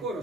Coro.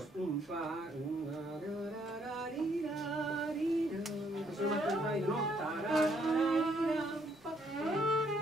Sono una canzone no?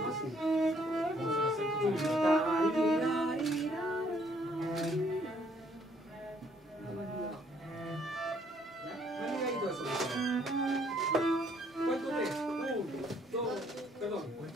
Ma sì. Non se la sento più. Quanto tempo? 1, 2,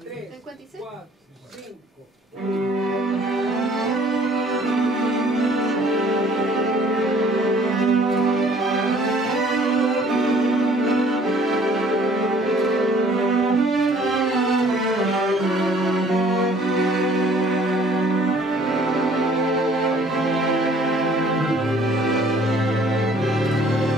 3, 4, 5,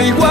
没关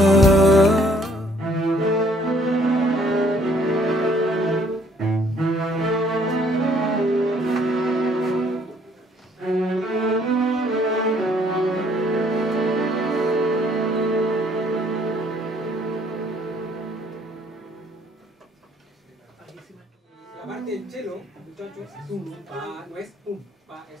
parte del chelo, muchachos, es pa, no es tum, pa, es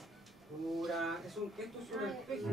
pura, es un, esto es un arpegio.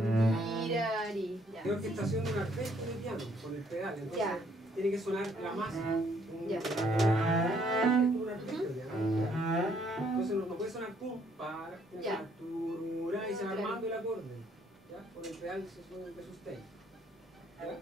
De orquestación de un arpegio de piano, con el pedal, entonces Ya. tiene que sonar la más. un- Ya. Es un arpegio, ya. Entonces no, no puede sonar pum, pa, pum, Ya. pa, turura, y se va armando el acorde. ¿ya? Con el pedal se suena el de sustain. ¿ya?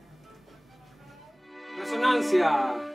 Resonancia.